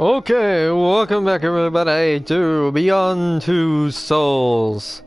Okay, welcome back everybody to Beyond Two Souls.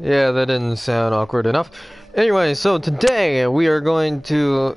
Yeah, that didn't sound awkward enough. Anyway, so today we are going to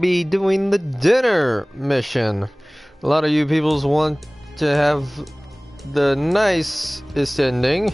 be doing the dinner mission. A lot of you peoples want to have the nicest ending,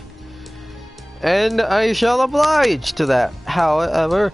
and I shall oblige to that. However,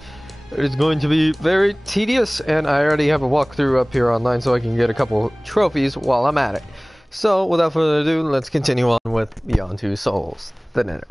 it's going to be very tedious, and I already have a walkthrough up here online so I can get a couple trophies while I'm at it. So, without further ado, let's continue on with Beyond Two Souls, the dinner.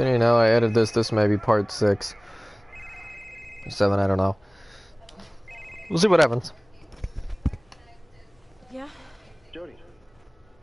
Depending on how I edit this, this may be part 6. 7, I don't know. We'll see what happens. Yeah? Jodie.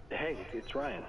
Hey, it's Ryan.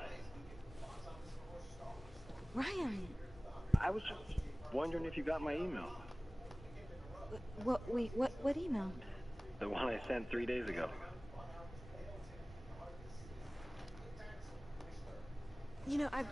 Ryan! I was just wondering if you got my email. Wh- What, wait, what, what email? The one I sent three days ago. You know, I've,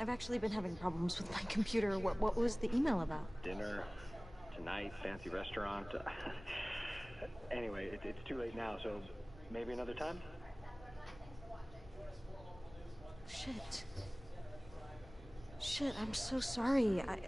I've actually been having problems with my computer. What, what was the email about? Dinner, tonight, fancy restaurant. anyway, it, it's too late now, so maybe another time? Shit. Shit, I'm so sorry. I...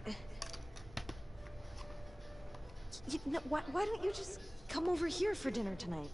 You know, why, why don't you just come over here for dinner tonight?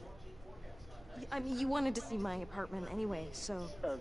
I mean, you wanted to see my apartment anyway, so Uh,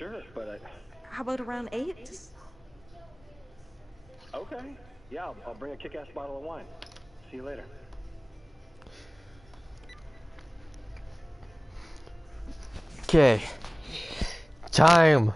sure, but I... how about around 8? Okay. Yeah, I'll, I'll bring a kick-ass bottle of wine. See you later. Okay. Time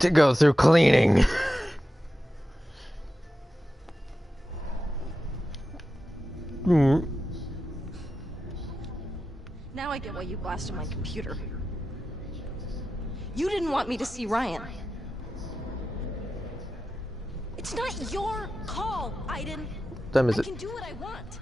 to go through cleaning. Hmm. Now I get why you blasted my computer. You didn't want me to see Ryan. It's not your call, Aiden. Time is I it? can do what I want.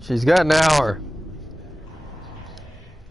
She's got an hour.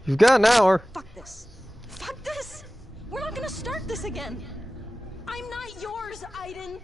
You've got an hour. Fuck this. Fuck this! We're not gonna start this again. I'm not yours, Aiden.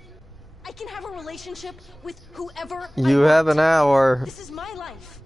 I can have a relationship with whoever You have an hour. This is my life.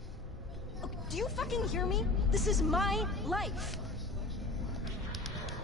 Do you fucking hear me? This is my life.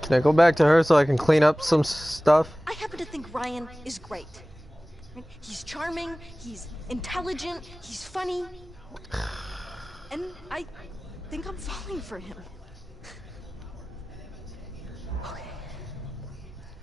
Can I go back to her so I can clean up some stuff? I happen to think Ryan is great. He's charming, he's intelligent, he's funny. And I think I'm falling for him. Okay,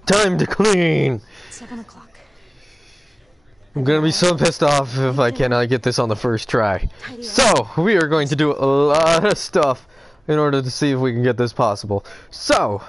Time to clean. seven o'clock. I'm gonna be so pissed off if I cannot get this on the first try. So, we are going to do a lot of stuff in order to see if we can get this possible. So,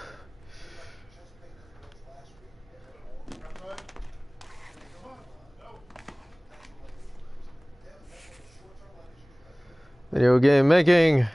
video game making.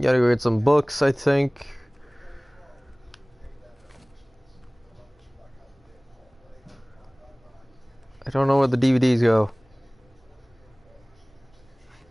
Gotta go get some books, I think. I don't know where the DVDs go.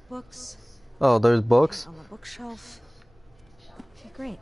Books Oh, there's books? on the bookshelf. Okay, great.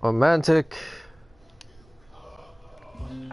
Romantic. Nope.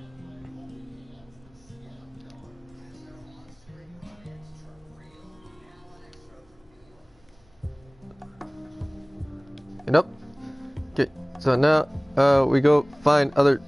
So now uh, we go find other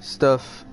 stuff.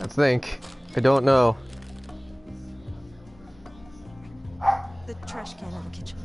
I think. I don't know. The trash can in the kitchen.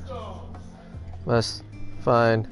Must find.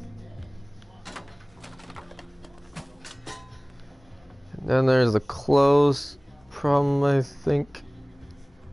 And then there's the clothes problem, I think.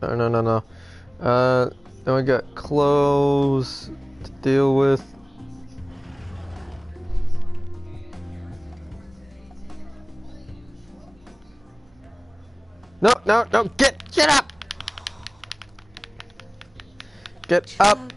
No, no, no, no. Uh, then we got clothes deal with. No, no, no, get, get up! Get up,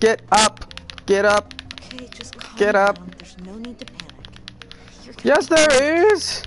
get up, get up. Okay, just calm Get up. down. There's no need to panic. Yes, there is!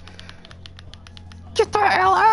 Get the hell up!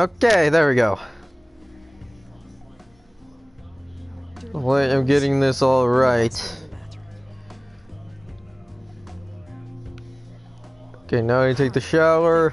Okay, there we go. Wait, I'm getting this all right. Okay, now I take the shower.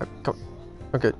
Uh, Okay.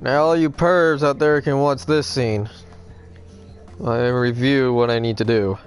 Now all you pervs out there can watch this scene. I review what I need to do.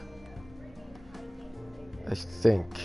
I think.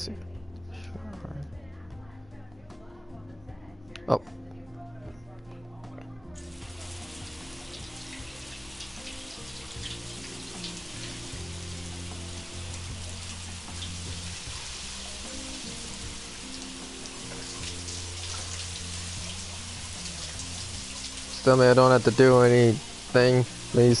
Tell me I don't have to do anything, please.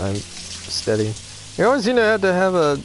I'm steady. You always seem to have to have a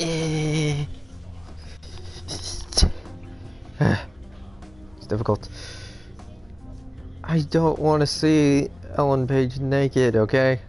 Eh. It's difficult. I don't want to see Ellen Page naked, okay?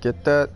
Get that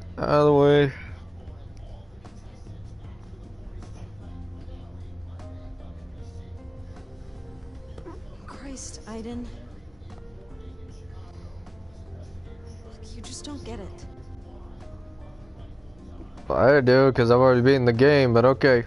because I've already beaten the game, but okay.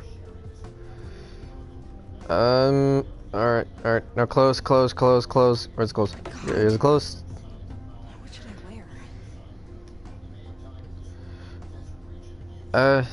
Um, alright, alright. Now close, close, close, close. Where's it close? Is it close? What should I wear? Uh.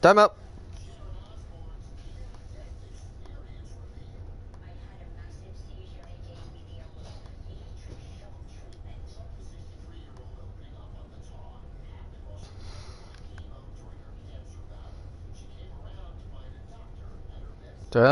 Time up.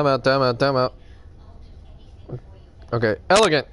Time out, time out, time out. Okay, elegant.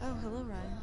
Oh, hello, Ryan.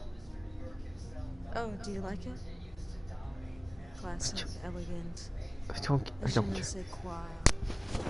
Oh, do you like it? Classic, elegant, I don't, I don't care.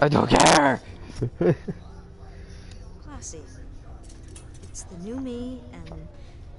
I don't care. Classy. It's the new me, and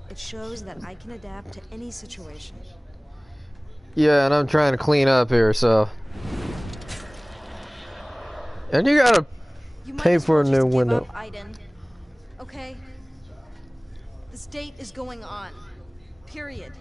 it shows that I can adapt to any situation. Yeah, and I'm trying to clean up here, so. And you gotta. You Pay for a well just new window. Up. Okay? This date is going on. Period.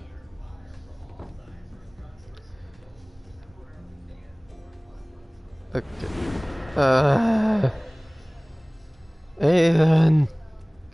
Okay. Uh. Aiden.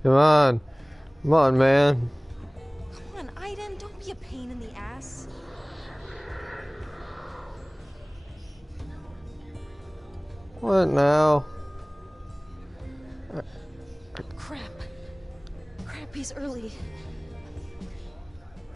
Come on. Come on, man. What now? Crap. Crap, he's early.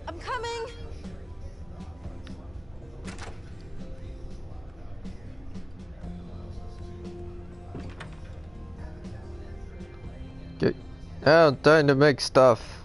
I'm coming! Get. Now, time to make stuff.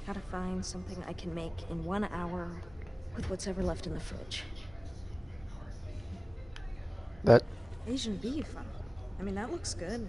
I gotta find something I can make in one hour with what's ever left in the fridge. That. Asian beef. I mean, that looks good.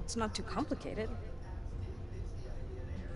It's not too complicated.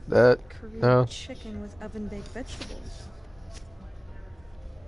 That. Korean No. chicken with oven baked vegetables.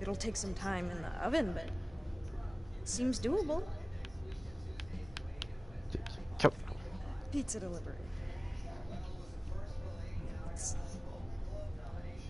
It'll take some time in the oven, but it seems doable. Come- Pizza delivery. It's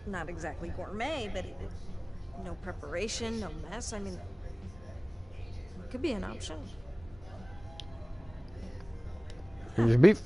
not exactly gourmet, but it, no preparation, no mess. I mean, could be an option. Your beef.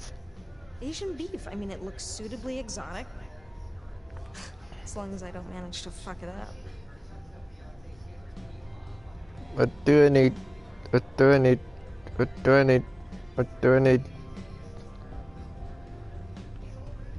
Asian beef. I mean, it looks suitably exotic. as long as I don't manage to fuck it up. What do I need? What do I need? What do I need? What do I need?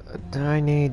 What do I need?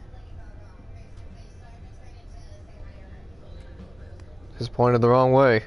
just pointed the wrong way.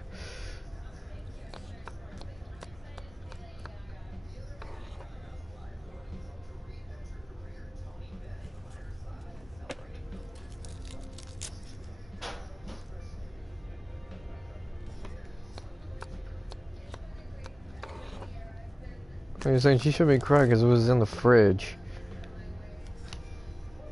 You're saying she should be crying because it was in the fridge.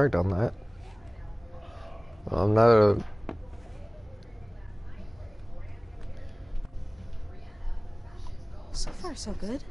If I'm correct on that. I'm not a. So far, so good.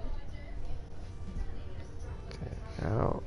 Okay, now.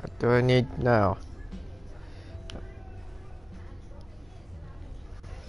What do I need now?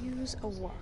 Use a wok.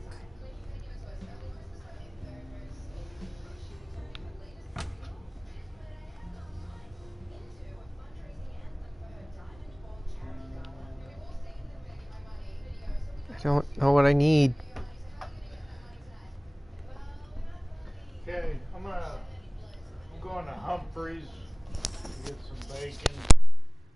I need.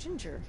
Ginger.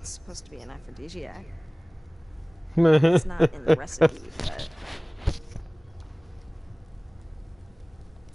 It's supposed to be an aphrodisiac. It's not in the recipe, but.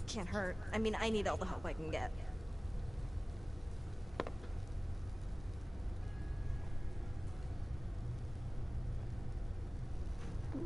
Can't hurt. I mean, I need all the help I can get.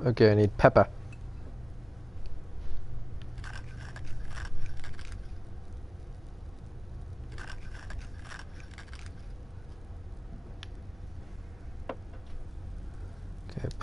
okay, I need pepper.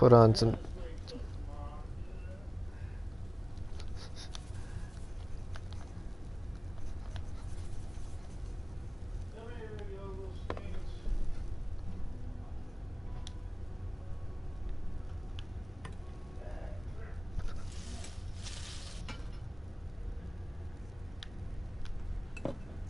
Put on some.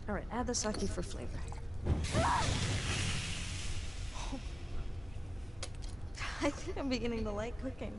Alright, add the sake for flavor. I think I'm beginning to like cooking.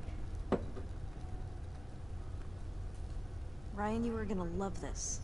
Ryan, you are gonna love this.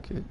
Okay.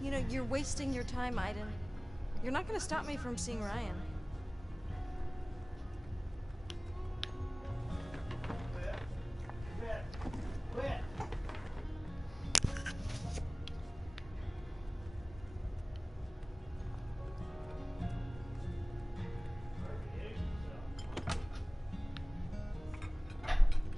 You know, you're wasting your time, Aiden. You're not gonna stop me from seeing Ryan.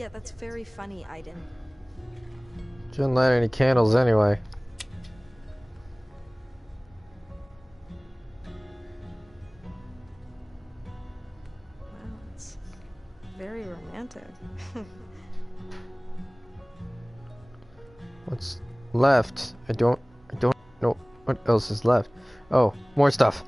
Yeah, that's very funny, Aiden. Didn't light any candles anyway. Wow, it's very romantic. What's left? I don't. I don't know what else is left. Oh, more stuff.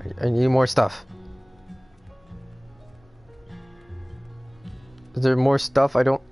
I, I need more stuff. Is there more stuff? I don't.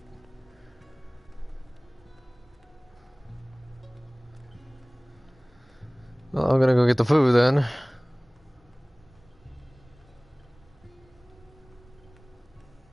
Well, I'm gonna go get the food then.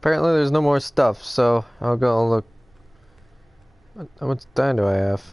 Apparently, there's no more stuff, so I'll go look. How much time do I have?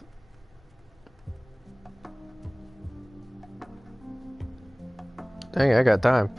Dang, I got time.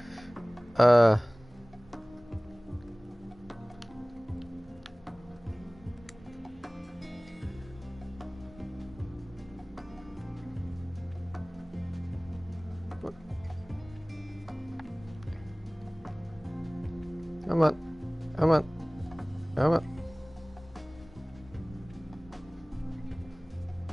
Uh.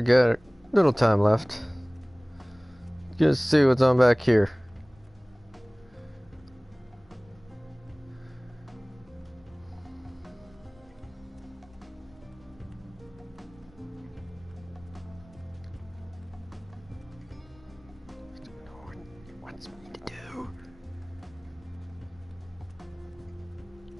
We got a little time left. Just see what's on back here.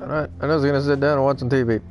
Alright, I was gonna sit down and watch some TV.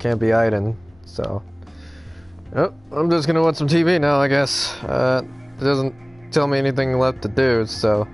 Can't be Aiden, so. Yep, I'm just gonna watch some TV now, I guess. Uh, it doesn't tell me anything left to do, so.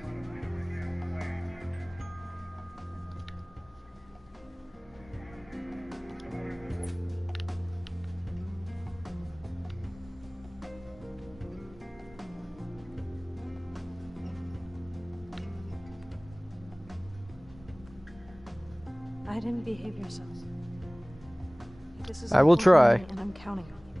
I will try. And I'm counting on you.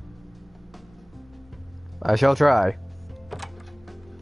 I shall try.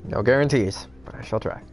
No guarantees, but I shall try.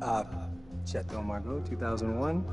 Uh, Chateau Margaux, 2001.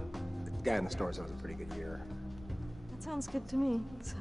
The guy in the store said it was a pretty good year. That sounds good to me. So,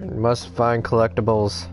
I must find collectibles.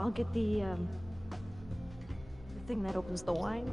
I'll get the um, the thing that opens the wine.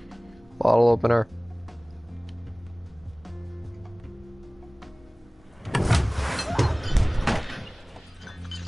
Bottle opener.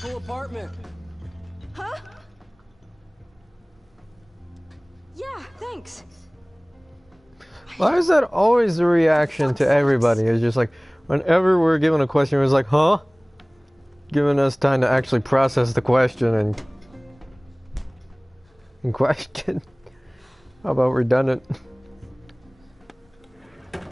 Cool apartment. huh? Yeah, thanks. Why is that always the reaction to everybody? It's just like, whenever we're given a question, it's like, huh? Giving us time to actually process the question and. In question. How about redundant?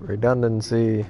Redundancy.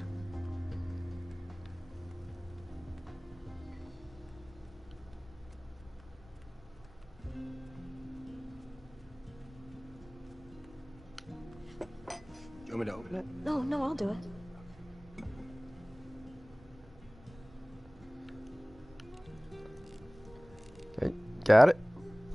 Got it.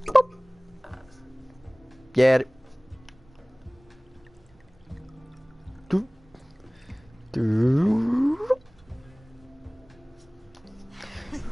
Boop. Get it. Do. Do.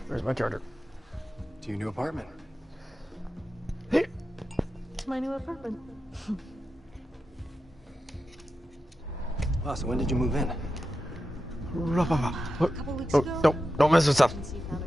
Where's my charger? To your new apartment. Here. It's my new apartment. Wow, so when did you move in? A couple weeks Oh, ago. don't, don't mess with stuff. agency found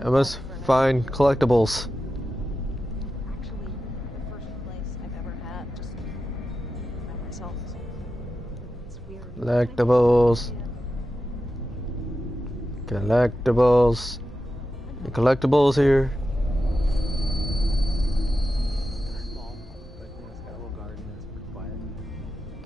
a I must find collectibles. Collectibles. Collectibles. The collectibles here. Small, but you know, it's got a little garden and it's pretty quiet.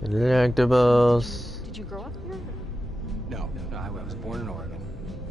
Collectibles. Did you grow up here? No, no, I, I was born in Oregon.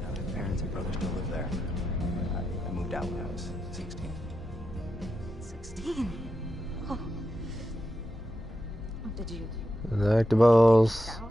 My parents and brothers still live there. I, I moved out when I was 16. 16. Oh. Did you Collectibles.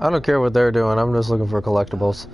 Out or something? I don't care what they're doing. I'm just looking for collectibles.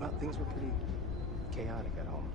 Well, things were pretty chaotic at home.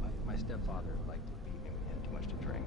My, my stepfather liked to beat me when he had too much to drink.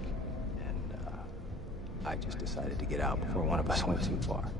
And uh, I just decided to get out before one of us went too far.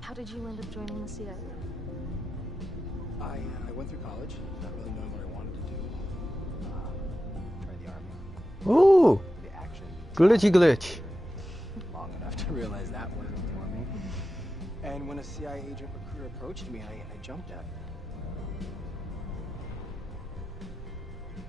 How did you end up joining the CIA? I, uh, I went through college, not really knowing Ooh, the action, glitchy glitch. long enough to realize that wasn't for me. And when a CIA agent recruiter approached me, I, I jumped at it.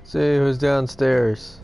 See who's downstairs.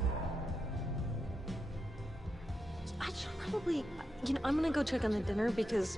I should probably, you know, I'm gonna go check on the dinner because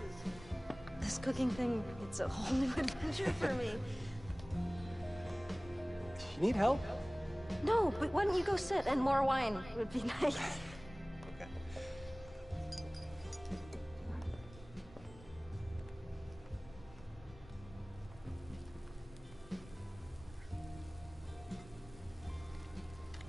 this cooking thing, it's a whole new adventure for me. You need help? No, but why don't you go sit and more wine would be nice. Okay.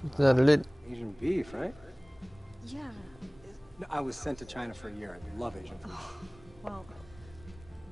It's not lit. Asian beef, right? Yeah, No, I was sent to China for a year. I love Asian food. Oh, well,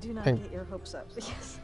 do not Thank- get your hopes up because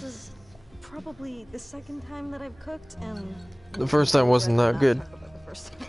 this is probably the second time that I've cooked and The first time wasn't that good. talk about the first time.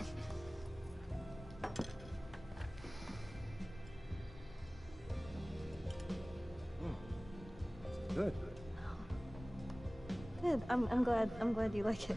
Hmm. Good. Good. I'm, I'm glad. I'm glad you like it.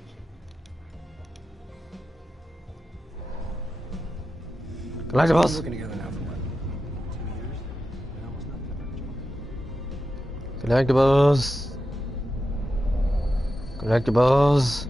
We've been Collectibles. working together now Collectibles. Collectibles.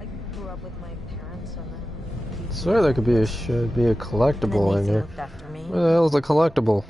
I grew up with my parents and then. I swear there could be a should be a collectible in here. looked after me. Where the hell's the collectible?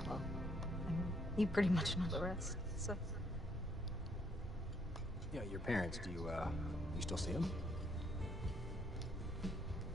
You pretty much know the rest. So Yeah, your parents, do you, uh, you still see them?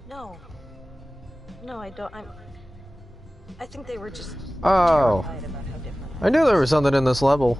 no, no, I don't. I'm. I think they were just Oh, about how different. I knew there was something in this level.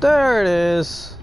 There it is.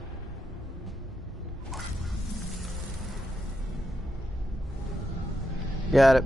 Got it.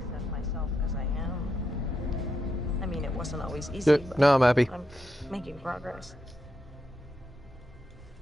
accept myself as I am. I mean, it wasn't always easy. Yeah, but no, I'm happy. I'm making progress.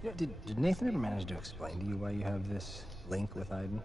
Yeah, did, did Nathan ever manage to explain to you why you have this link with Aiden?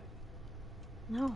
No.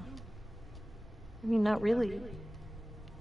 I mean, not really.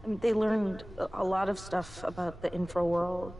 I mean, they learned a- a lot of stuff about the Infraworld.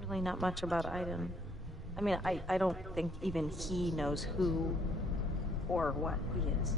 Really, not much about Aiden. I mean, I, I don't think even he knows who or what he is.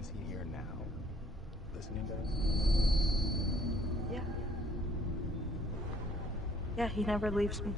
Is he here now? Listening to us? Yeah. Yeah, he never leaves me.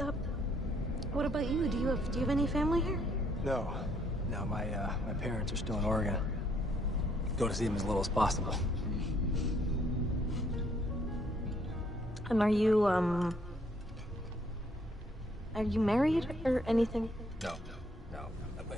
Uh, what about you? Do you have do you have any family here? No. No, my, uh, my parents are still in Oregon. Go to see them as little as possible. And are you um are you married or anything? No, no. no. but-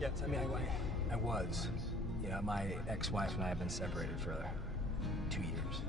Yes, I mean, I, I, was. Yeah, my ex-wife and I have been separated for two years,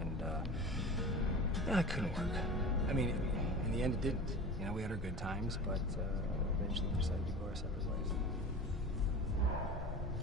and uh, yeah, it couldn't work. I mean, in the end, it didn't. You know, we had our good times, but uh, eventually we decided to go our separate ways.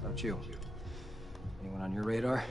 How about you? Anyone on your radar?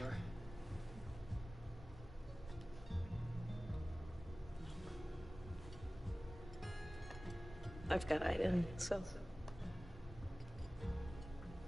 I've got Aiden, so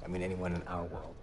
I mean, anyone in our world?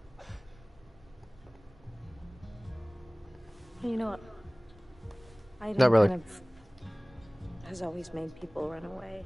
you know what? Aiden Not really. kind of has always made people run away.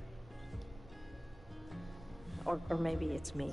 Or or maybe it's me.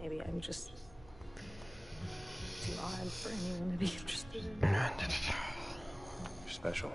Maybe I'm just too odd for anyone to be interested in. You're special,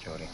Jodie.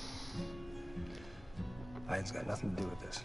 Aiden's got nothing to do with this.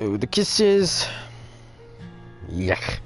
Ooh, the kisses. Yuck.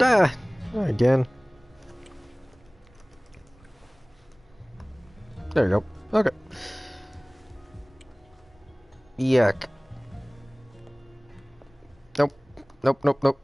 Ah, again. There you go. Okay. Yuck. Nope. Nope, nope, nope.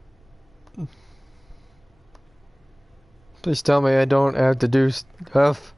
Please tell me I don't have to do stuff.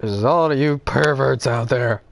This is all you perverts out there.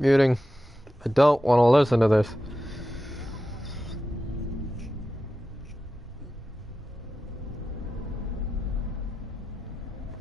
Muting. I don't want to listen to this.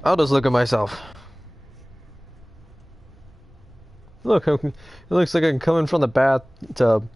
I'll just look at myself. Look, it looks like I'm coming from the bathtub.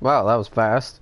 Wow, that was fast.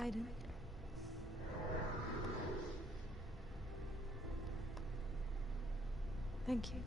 Yeah, I did. Thank you.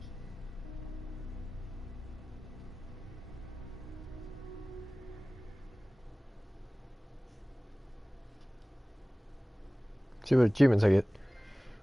See what achievements I get.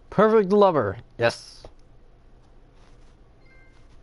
Perfect lover. Yes.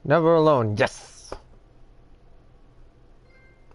Never alone. Yes.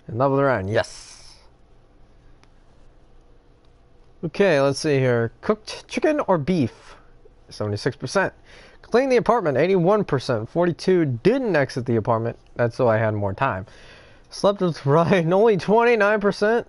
In love with Ryan. Yes. Okay, let's see here. Cooked chicken or beef? 76%. Clean the apartment. 81%. 42 didn't exit the apartment. That's so I had more time. Slept with Ryan. Only 29%.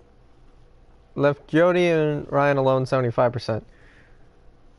Left Jodie and Ryan alone. 75%.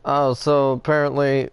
Oh, so apparently,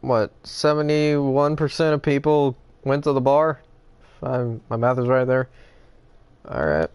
what, 71% of people went to the bar? I'm, my math is right there. Alright.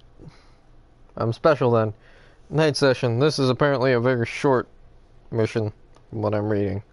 I'm special then. Night session. This is apparently a very short mission, from what I'm reading.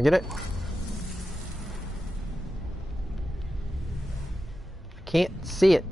I get it? I can't see it.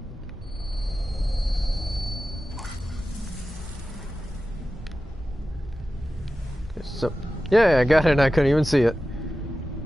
So yeah, I got it and I couldn't even see it.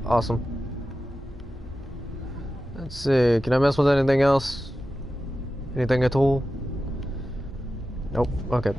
Awesome. Let's see, can I mess with anything else? Anything at all? Nope, okay.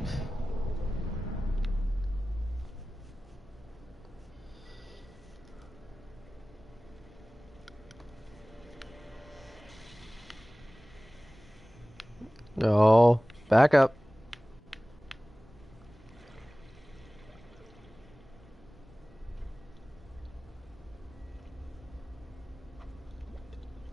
No, back up.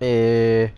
Eh.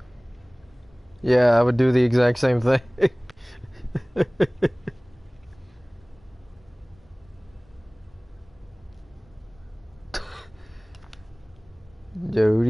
Yeah, I would do the exact same thing.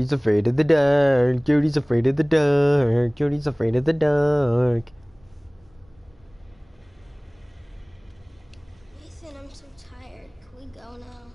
Jodie's afraid of the dark. Jodie's afraid of the dark. Jodie's afraid of the dark. Nathan, I'm so tired. Can we go now?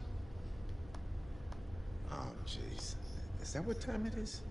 Oh, jeez. Is that what time it is?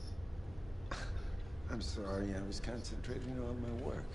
I'm sorry, I was concentrating on my work.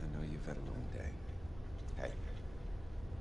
I know you've had a long day. Hey,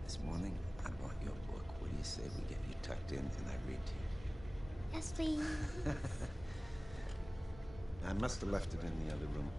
this morning I brought your book. What do you say we get you tucked in and I read to you? Yes, please. I must have left it in the other room.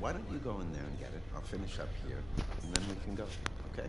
Why don't you go in there and get it? I'll finish up here, and then we can go, okay?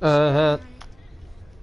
Uh huh.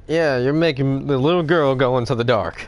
Yeah, you're making the little girl go into the dark.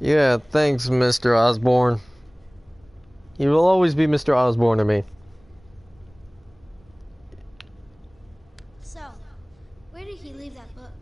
Yeah, thanks, Mr. Osborne. You will always be Mr. Osborne to me. So, where did he leave that book?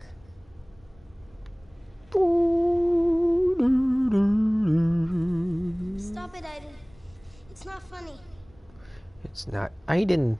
Stop it, Aiden. It's not funny. It's not Aiden.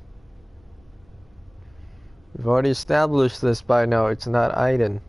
We've already established this by now. It's not Aiden.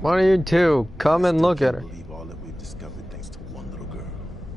Why don't you two come and look at her? Can't believe all that we've discovered thanks to one little girl.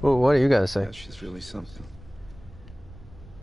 Well, what do you guys say? Yeah, she's really something.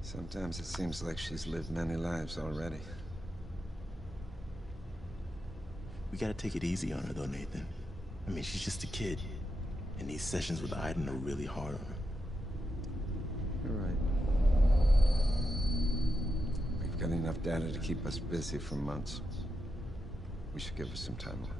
Sometimes it seems like she's lived many lives already. We gotta take it easy on her, though, Nathan. I mean, she's just a kid. And these sessions with Aiden are really hard on her. You're right. We've got enough data to keep us busy for months. We should give her some time off.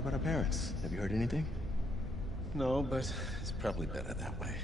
What about our parents? Have you heard anything? No, but it's probably better that way.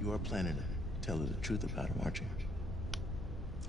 You are planning to tell her the truth about him, aren't you?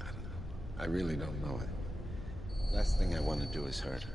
I don't know. I really don't know it. Last thing I want to do is hurt her.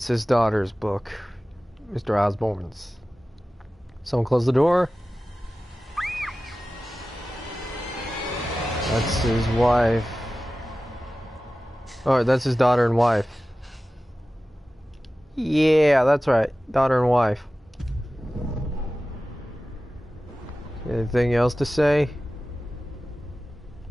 It's his daughter's book, Mr. Osborne's. Someone close the door. That's his wife. Oh, that's his daughter and wife. Yeah, that's right. Daughter and wife. Anything else to say?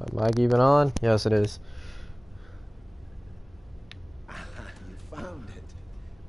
My mic even on? Yes, it is. you found it.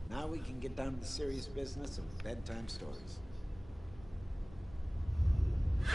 Now we can get down to the serious business of bedtime stories.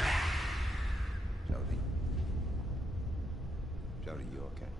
Jodie? Jodie, you okay?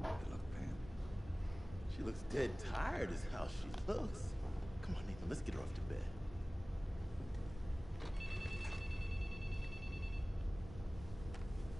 You look pale. She looks dead tired is how she looks. Come on, Nathan, let's get her off to bed.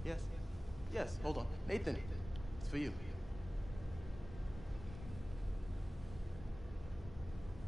Yes. Yes, hold on. Nathan, it's for you.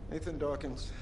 Nathan Dawkins.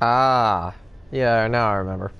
Ah, yeah, now I remember.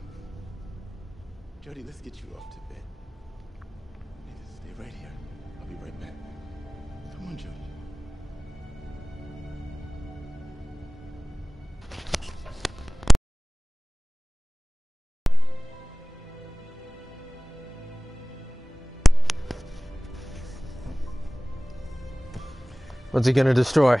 What's he gonna destroy?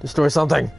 Destroy something.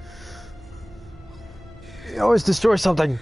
He always destroy something.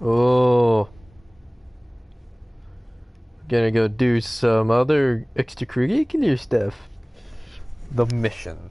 Oh. Gonna go do some other extracurricular stuff. The mission.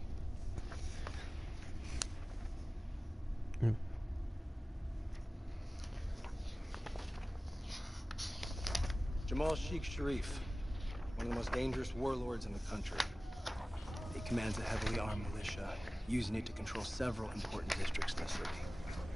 Jamal Sheikh Sharif, one of the most dangerous warlords in the country. He commands a heavily armed militia, using it to control several important districts in the city,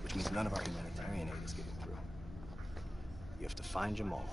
which means none of our humanitarian aid is getting through. You have to find Jamal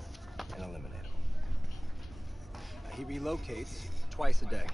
and eliminate him. He relocates twice a day.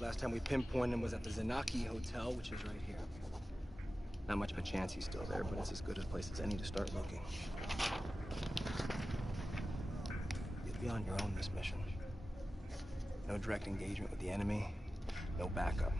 Last time we pinpointed him was at the Zanaki Hotel, which is right here. Not much of a chance he's still there, but it's as good a place as any to start looking. You'll be on your own this mission. No direct engagement with the enemy, no backup.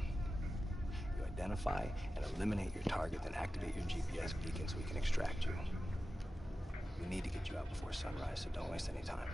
You identify and eliminate your target, then activate your GPS beacon so we can extract you. We need to get you out before sunrise, so don't waste any time.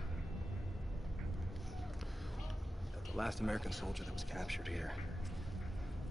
The last American soldier that was captured here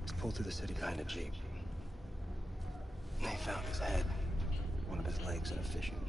was pulled through the city behind a jeep. They found his head, one of his legs in a fishing.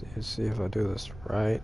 See, see if I do this right.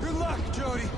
Good luck, Jodie.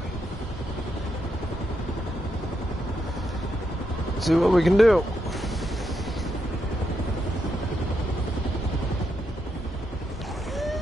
See what we can do.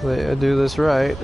I do this right.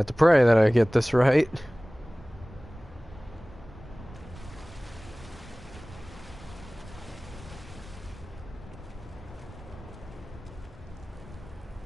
Have to pray that I get this right.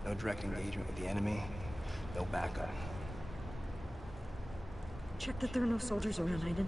No direct engagement with the enemy, no backup. Check that there are no soldiers around, Aiden.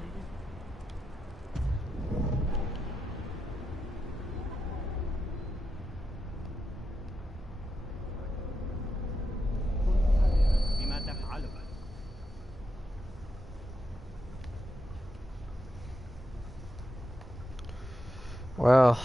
Well.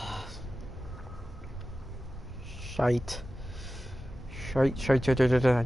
Shite. Shite, shite, shite, shite, shite.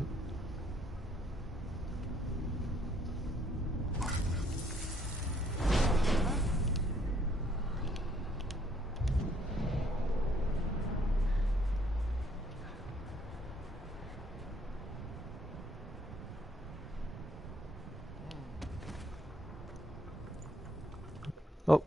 Oh.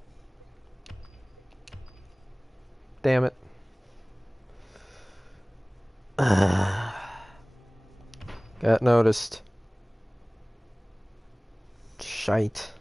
Damn it. Got noticed. Shite.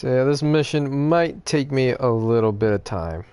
So yeah, this mission might take me a little bit of time.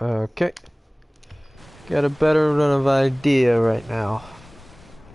Okay. Got a better run of idea right now.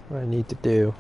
What I need to do.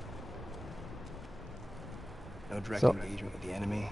No direct So- engagement with the enemy,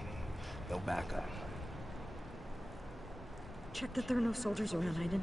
no backup. Check that there are no soldiers around, Aiden.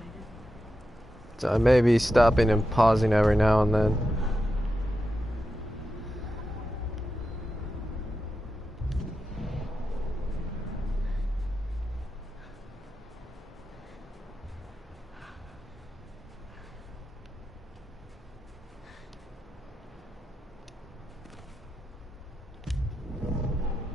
So I may be stopping and pausing every now and then.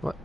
What?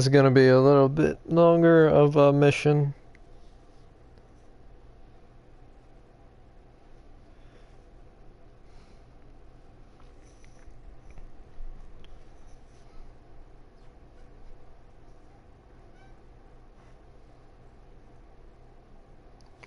Yeah, that's gonna be a little bit longer of a mission.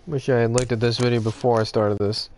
Wish I had looked at this video before I started this.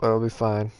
But it'll be fine.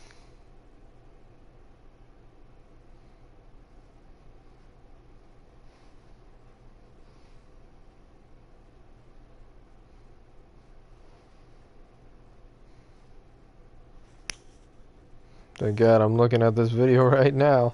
Thank God I'm looking at this video right now.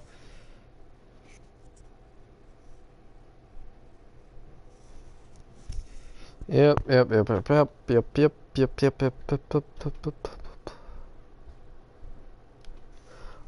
Yep, yep, yep, yep, yep, yep, yep, yep, yep, yep, yep, yep, yep, yep, yep.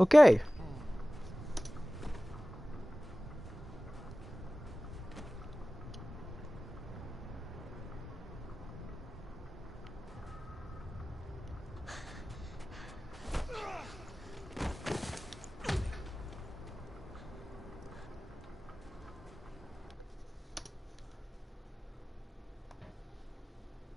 Okay.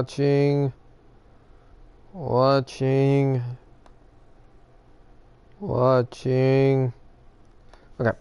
Watching. Watching. Watching. Okay.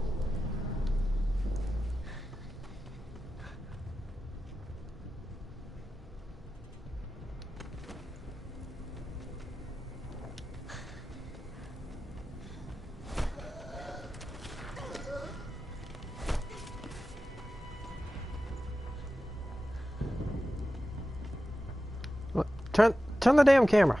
The damn camera.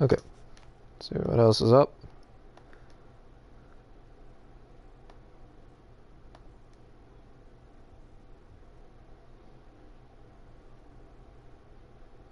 Okay. see what else is up.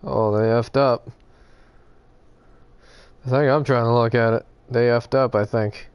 Oh, they effed up. I think I'm trying to look at it. They effed up, I think.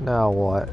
Now what?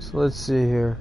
So let's see here.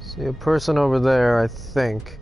See a person over there, I think.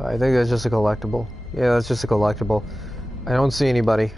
I think that's just a collectible. Yeah, that's just a collectible. I don't see anybody.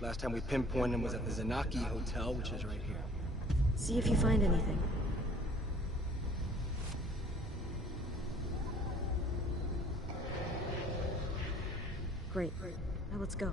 Last time we pinpointed was at the Zanaki Hotel, which is right here. See if you find anything. Great. Now let's go.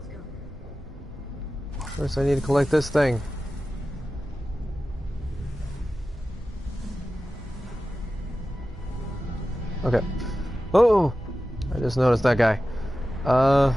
First, I need to collect this thing. Okay. Oh! I just noticed that guy. Uh...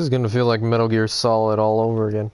This is gonna feel like Metal Gear Solid all over again.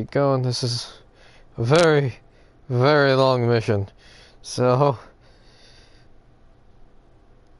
Keep going. This is a very, very long mission. So,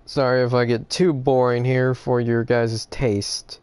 sorry if I get too boring here for your guys' taste.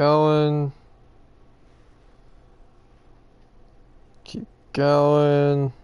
Going. Keep going.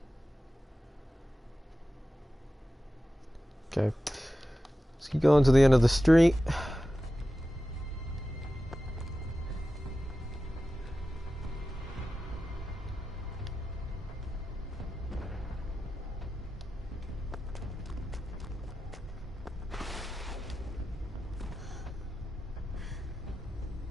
Okay. Let's keep going to the end of the street.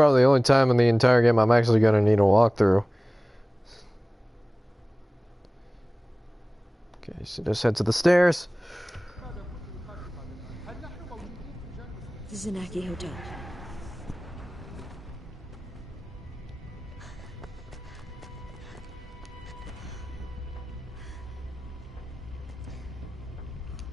Probably the only time in the entire game I'm actually going to need a walkthrough. Okay, so just head to the stairs. The Zanaki Hotel.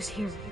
Was here.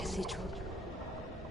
Cathedral.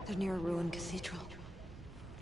They're near a ruined cathedral.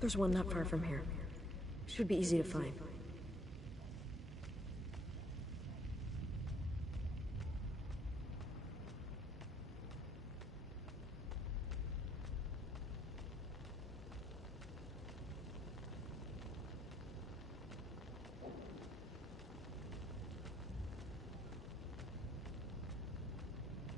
There's one not far from here. Should be easy to find.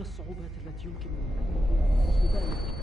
الصعوبات التي يمكن ذلك؟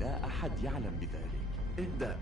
لا أحد يعلم بذلك اهدأ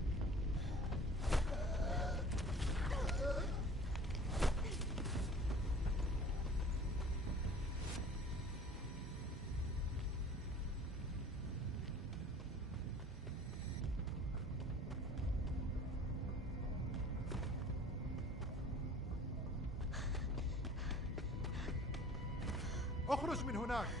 أخرج من هناك.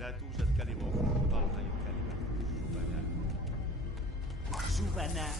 لا توجد كلمة أخرى. تقال غير كلمة. جبناء جبناء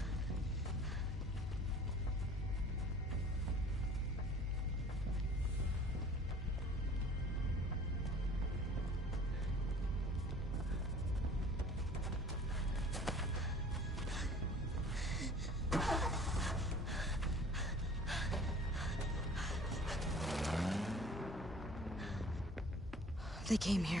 They came here.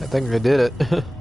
I think I did it.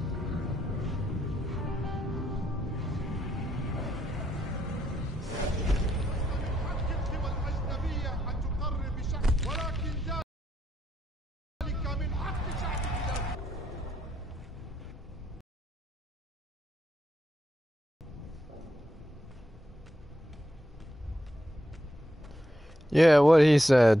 yeah, what he said.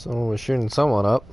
Someone was shooting someone up.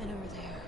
And over there.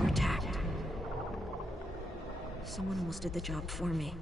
We're attacked. Someone almost did the job for me.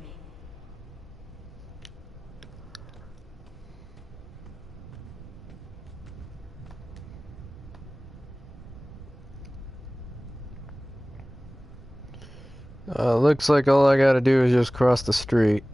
Uh, looks like all I gotta do is just cross the street.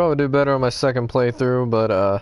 Probably do better on my second playthrough, but uh,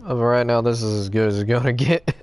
right now this is as good as it's gonna get.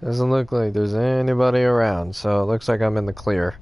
Doesn't look like there's anybody around, so it looks like I'm in the clear.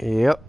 Yep.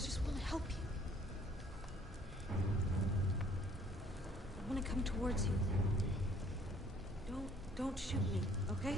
I just want to help you. I want to come towards you. Don't, don't shoot me, okay?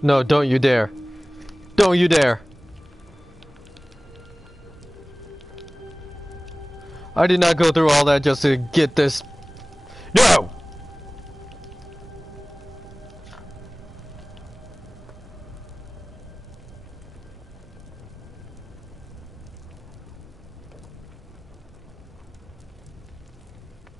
No, don't you dare. Don't you dare. I did not go through all that just to get this. No!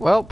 Well,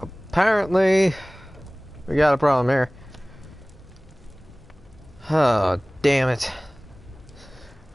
apparently we got a problem here. Oh, damn it.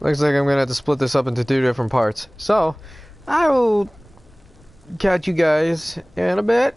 Looks like I'm gonna have to split this up into two different parts. So, I will catch you guys in a bit.